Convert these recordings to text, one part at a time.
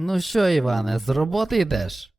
Ну що, Іване, з роботи йдеш?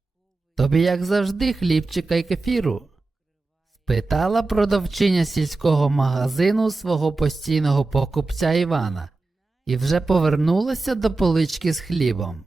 Тобі, як завжди, хлібчика й кефіру? Спитала продавчиня сільського магазину свого постійного покупця Івана і вже повернулася до полички з хлібом.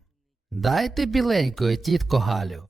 Дайте біленької, тітко Галю.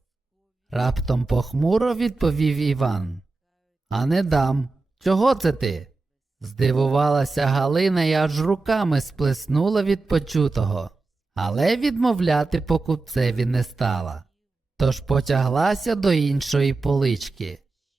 Раптом похмуро відповів Іван. А не дам. Чого це ти? Здивувалася Галина і аж руками сплеснула від почутого, але відмовляти покупцеві не стала. Тож потяглася до іншої полички.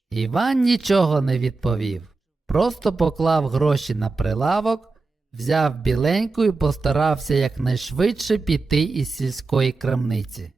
Іван нічого не відповів, просто поклав гроші на прилавок, взяв біленьку і постарався якнайшвидше піти із сільської крамниці.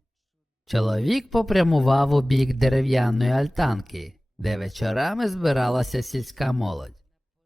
Чоловік попрямував у бік дерев'яної альтанки, де вечорами збиралася сільська молодь,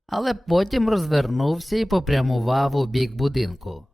але потім розвернувся і попрямував у бік будинку.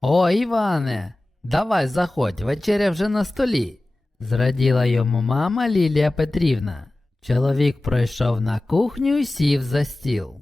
О, Іване, давай заходь, вечеря вже на столі. Зраділа йому мама Лілія Петрівна. Чоловік пройшов на кухню і сів за стіл.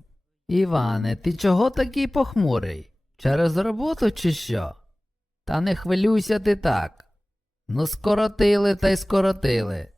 Іване, ти чого такий похмурий? Через роботу чи що? Та не хвилюйся ти так. Ну, скоротили та й скоротили.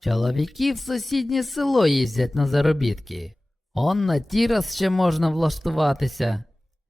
Чоловіки в сусіднє село їздять на заробітки. Он на тірас ще можна влаштуватися.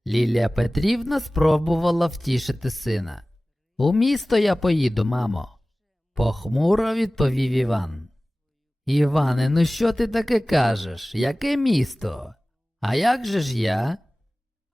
Лілія Петрівна спробувала втішити сина. У місто я поїду, мамо. Похмуро відповів Іван. Іване, ну що ти таке кажеш? Яке місто? А як же ж я?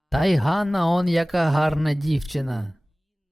Та й Ганна он яка гарна дівчина.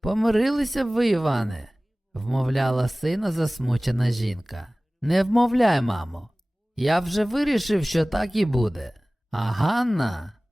Помирилися б ви, Іване, вмовляла сина засмучена жінка. Не вмовляй, мамо. Я вже вирішив, що так і буде. А Ганна.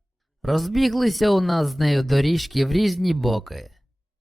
Розбіглися у нас з нею доріжки в різні боки.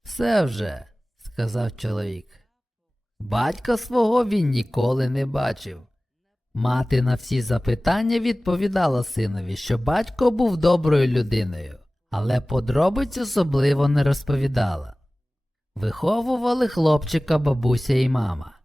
Все вже, сказав чоловік. Батька свого він ніколи не бачив. Мати на всі запитання відповідала синові, що батько був доброю людиною, але подробиць особливо не розповідала. Виховували хлопчика бабуся і мама.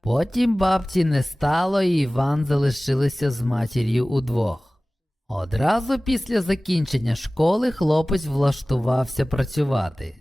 Потім бабці не стало, і Іван залишилися з матір'ю удвох. Одразу після закінчення школи хлопець влаштувався працювати.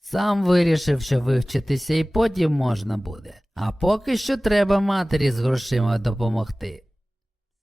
Сам вирішив, що вивчитися і потім можна буде, а поки що треба матері з грошима допомогти.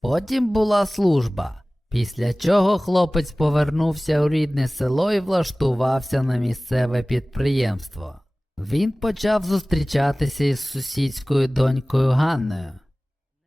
Потім була служба, після чого хлопець повернувся у рідне село і влаштувався на місцеве підприємство. Він почав зустрічатися із сусідською донькою Ганною.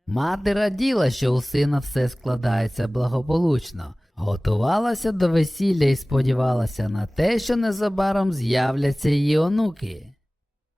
Мати раділа, що у сина все складається благополучно, готувалася до весілля і сподівалася на те, що незабаром з'являться її онуки.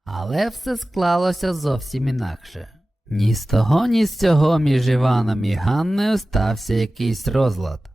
Але все склалося зовсім інакше. Ні з того, ні з цього між Іваном і Ганною стався якийсь розлад.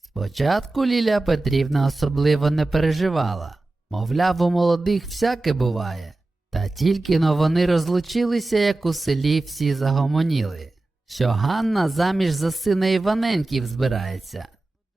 Спочатку Лілія Петрівна особливо не переживала, мовляв, у молодих всяке буває. Та тільки но вони розлучилися, як у селі всі загомоніли, що Ганна заміж за сина Іваненків збирається,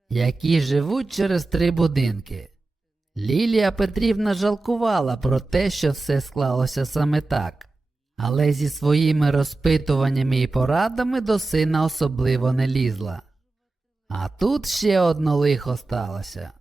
які живуть через три будинки. Лілія Петрівна жалкувала про те, що все склалося саме так, але зі своїми розпитуваннями і порадами до сина особливо не лізла. А тут ще одно лихо сталося.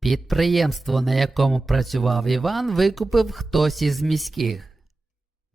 Підприємство, на якому працював Іван, викупив хтось із міських.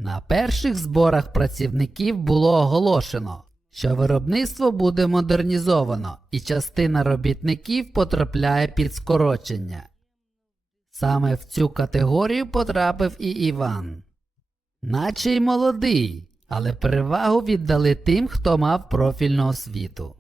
На перших зборах працівників було оголошено, що виробництво буде модернізовано і частина робітників потрапляє під скорочення. Саме в цю категорію потрапив і Іван. Наче й молодий, але перевагу віддали тим, хто мав профільну освіту.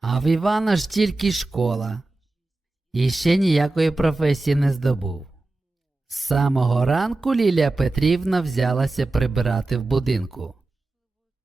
А в Івана ж тільки школа. І ще ніякої професії не здобув. З самого ранку Лілія Петрівна взялася прибирати в будинку.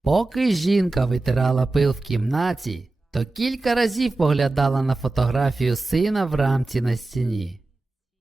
Поки жінка витирала пил в кімнаті, то кілька разів поглядала на фотографію сина в рамці на стіні.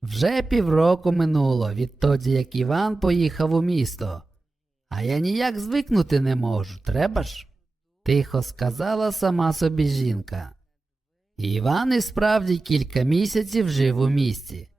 Вже півроку минуло відтоді, як Іван поїхав у місто, а я ніяк звикнути не можу, треба ж? тихо сказала сама собі жінка. Іван і справді кілька місяців жив у місті.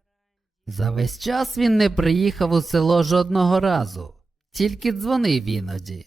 За весь час він не приїхав у село жодного разу, тільки дзвонив іноді.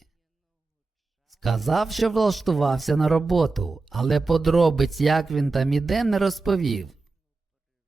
Сказав, що влаштувався на роботу, але подробиць, як він там іде, не розповів.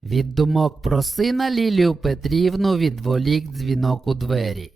Від думок про сина Лілію Петрівну відволік дзвінок у двері.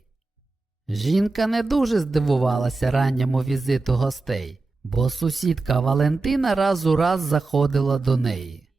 Жінка не дуже здивувалася ранньому візиту гостей, бо сусідка Валентина раз у раз заходила до неї.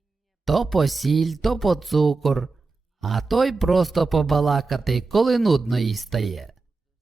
То по сіль, то по цукор, а той просто побалакати, коли нудно їй стає.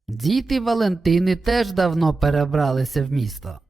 Діти Валентини теж давно перебралися в місто.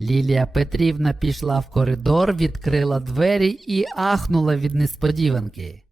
Лілія Петрівна пішла в коридор, відкрила двері і ахнула від несподіванки.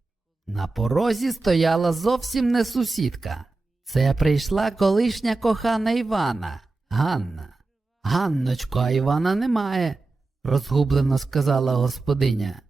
На порозі стояла зовсім не сусідка. Це прийшла колишня кохана Івана, Ганна. Ганночко, а Івана немає, розгублено сказала господиня.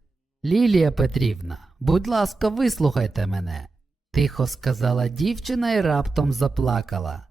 Лілія Петрівна, будь ласка, вислухайте мене, тихо сказала дівчина і раптом заплакала.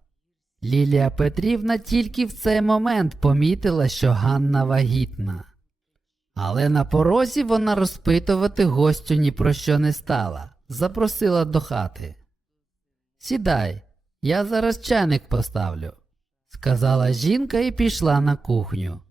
Лілія Петрівна тільки в цей момент помітила, що Ганна вагітна. Але на порозі вона розпитувати гостю ні про що не стала, запросила до хати. Сідай, я зараз чайник поставлю, сказала жінка і пішла на кухню.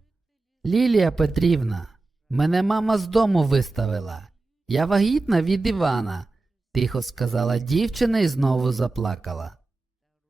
Лілія Петрівна, мене мама з дому виставила. Я вагітна від Івана, тихо сказала дівчина і знову заплакала.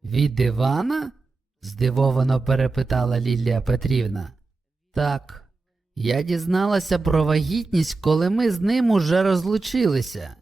Від Івана? здивовано перепитала Лілія Петрівна. Так, я дізналася про вагітність, коли ми з ним уже розлучилися.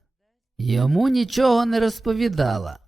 Йому нічого не розповідала.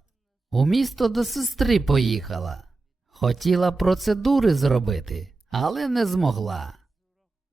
У місто до сестри поїхала. Хотіла процедури зробити, але не змогла.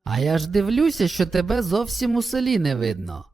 А я ж дивлюся, що тебе зовсім у селі не видно.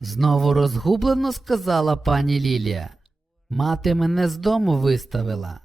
Знову розгублено сказала пані Лілія. Мати мене з дому виставила.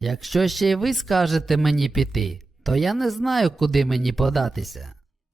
Якщо ще й ви скажете мені піти, то я не знаю, куди мені податися.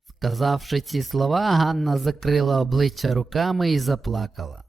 Сказавши ці слова, Ганна закрила обличчя руками і заплакала.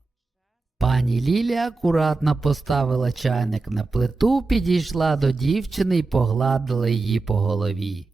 Пані Лілія акуратно поставила чайник на плиту, підійшла до дівчини і погладила її по голові.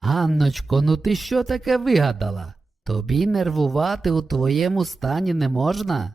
Ганночко, ну ти що таке вигадала? Тобі нервувати у твоєму стані не можна?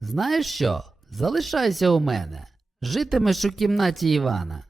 Знаєш що? Залишайся у мене. Житимеш у кімнаті Івана.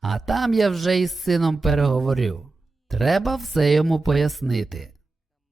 А там я вже із сином переговорю. Треба все йому пояснити.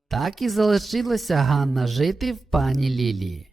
Так і залишилася Ганна жити в пані Лілії.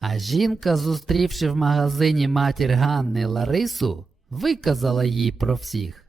А жінка, зустрівши в магазині матір Ганни Ларису, виказала їй про всіх.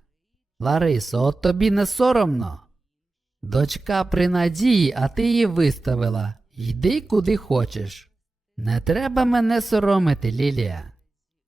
Ларисо, от тобі не соромно. Дочка при надії, а ти її виставила. Йди куди хочеш. Не треба мене соромити, Лілія.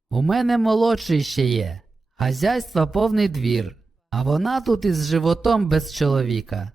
У мене молодший ще є, хазяйства повний двір, а вона тут із животом без чоловіка.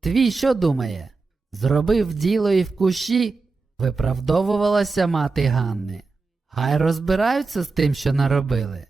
Твій що думає? Зробив діло і в кущі, виправдовувалася мати Ганни. Хай розбираються з тим, що наробили.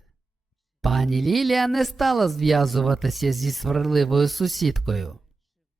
Пані Лілія не стала зв'язуватися зі сварливою сусідкою,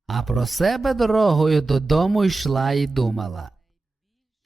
а про себе дорогою додому йшла і думала.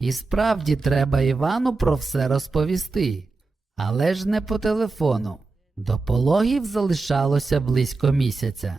І справді треба Івану про все розповісти, але ж не по телефону. До пологів залишалося близько місяця.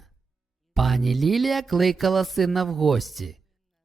Пані Лілія кликала сина в гості,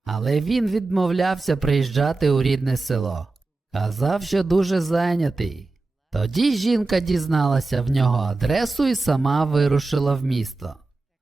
але він відмовлявся приїжджати у рідне село. Казав, що дуже зайнятий. Тоді жінка дізналася в нього адресу і сама вирушила в місто.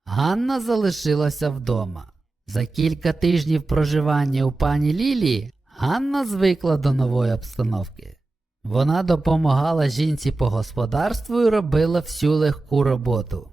Ганна залишилася вдома. За кілька тижнів проживання у пані Лілії Ганна звикла до нової обстановки. Вона допомагала жінці по господарству і робила всю легку роботу.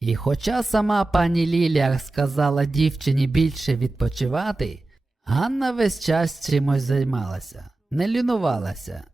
І хоча сама пані Лілія сказала дівчині більше відпочивати, Ганна весь час чимось займалася, не лінувалася.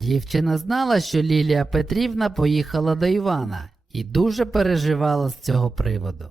Дівчина знала, що Лілія Петрівна поїхала до Івана і дуже переживала з цього приводу.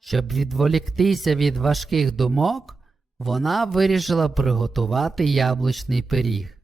Щоб відволіктися від важких думок, вона вирішила приготувати яблучний пиріг.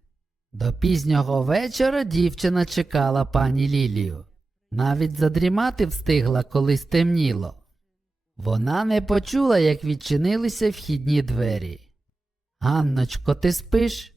До пізнього вечора дівчина чекала пані Лілію. Навіть задрімати встигла, коли стемніло. Вона не почула, як відчинилися вхідні двері. Ганночко, ти спиш?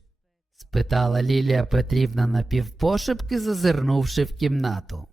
спитала Лілія Петрівна напівпошепки, зазирнувши в кімнату.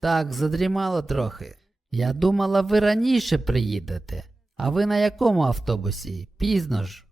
Так, задрімала трохи. Я думала, ви раніше приїдете. А ви на якому автобусі? Пізно ж.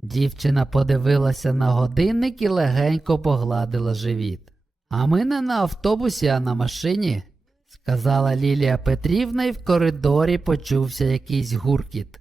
Дівчина подивилася на годинник і легенько погладила живіт. А ми не на автобусі, а на машині, сказала Лілія Петрівна, і в коридорі почувся якийсь гуркіт.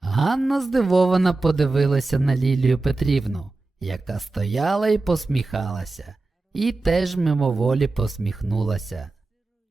Ганна здивовано подивилася на Лілію Петрівну, яка стояла і посміхалася, і теж мимоволі посміхнулася.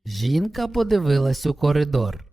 Жінка подивилась у коридор.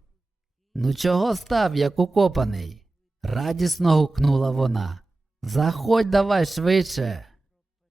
Ну чого став, як укопаний? радісно гукнула вона. Заходь давай швидше.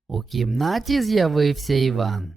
У кімнаті з'явився Іван.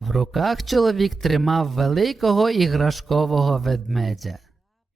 В руках чоловік тримав великого іграшкового ведмедя.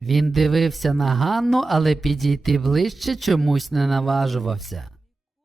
Він дивився на Ганну, але підійти ближче чомусь не наважувався.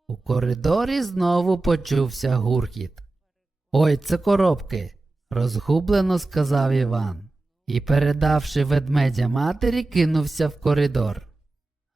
У коридорі знову почувся гуркіт. Ой, це коробки, розгублено сказав Іван і, передавши ведмедя матері, кинувся в коридор.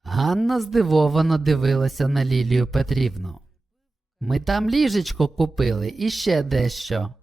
Ганна здивовано дивилася на Лілію Петрівну. Ми там ліжечко купили і ще дещо.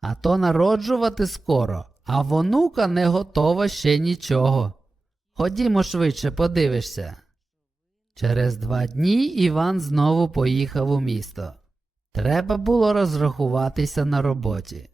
А то народжувати скоро, а в онука не готова ще нічого. Ходімо швидше, подивишся. Через два дні Іван знову поїхав у місто. Треба було розрахуватися на роботі,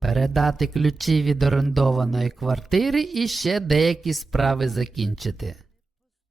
передати ключі від орендованої квартири і ще деякі справи закінчити.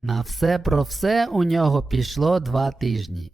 На все про все у нього пішло два тижні.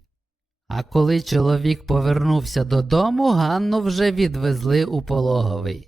А коли чоловік повернувся додому, Ганну вже відвезли у пологовий.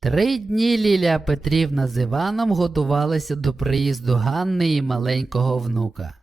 Три дні Лілія Петрівна з Іваном готувалися до приїзду Ганни і маленького внука.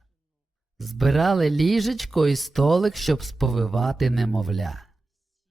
Збирали ліжечко і столик, щоб сповивати немовля.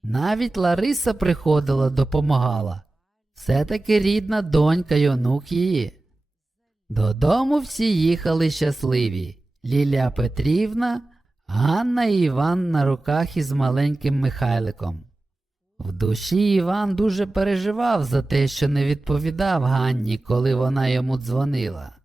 Навіть Лариса приходила, допомагала. Все таки рідна донька й онук її. Додому всі їхали щасливі. Лілія Петрівна, Ганна і Іван на руках із маленьким Михайликом. В душі Іван дуже переживав за те, що не відповідав Ганні, коли вона йому дзвонила.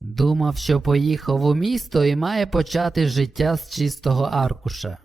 Думав, що поїхав у місто і має почати життя з чистого аркуша.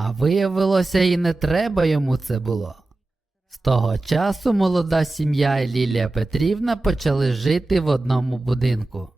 А виявилося, і не треба йому це було. З того часу молода сім'я і Лілія Петрівна почали жити в одному будинку.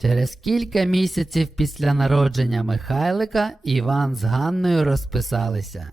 Через кілька місяців після народження Михайлика Іван з Ганною розписалися.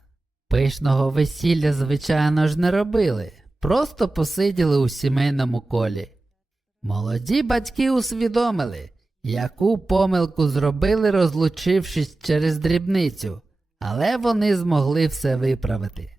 Пишного весілля, звичайно ж, не робили, просто посиділи у сімейному колі. Молоді батьки усвідомили, яку помилку зробили, розлучившись через дрібницю, але вони змогли все виправити.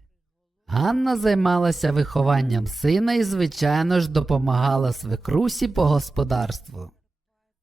Ганна займалася вихованням сина і, звичайно ж, допомагала свекрусі по господарству.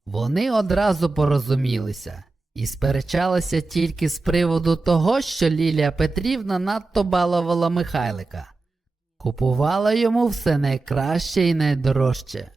Вони одразу порозумілися і сперечалися тільки з приводу того, що Лілія Петрівна надто балувала Михайлика, купувала йому все найкраще і найдорожче.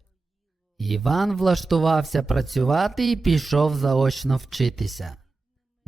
Іван влаштувався працювати і пішов заочно вчитися.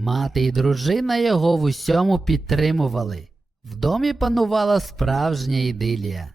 Мати і дружина його в усьому підтримували. В домі панувала справжня ідилія.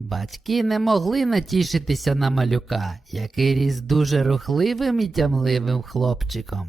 Батьки не могли натішитися на малюка, який ріс дуже рухливим і тямливим хлопчиком.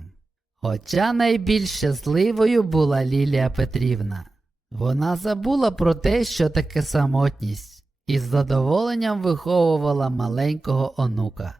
Хоча найбільш щасливою була Лілія Петрівна. Вона забула про те, що таке самотність, і з задоволенням виховувала маленького онука.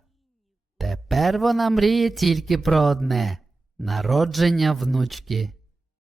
Тепер вона мріє тільки про одне народження внучки.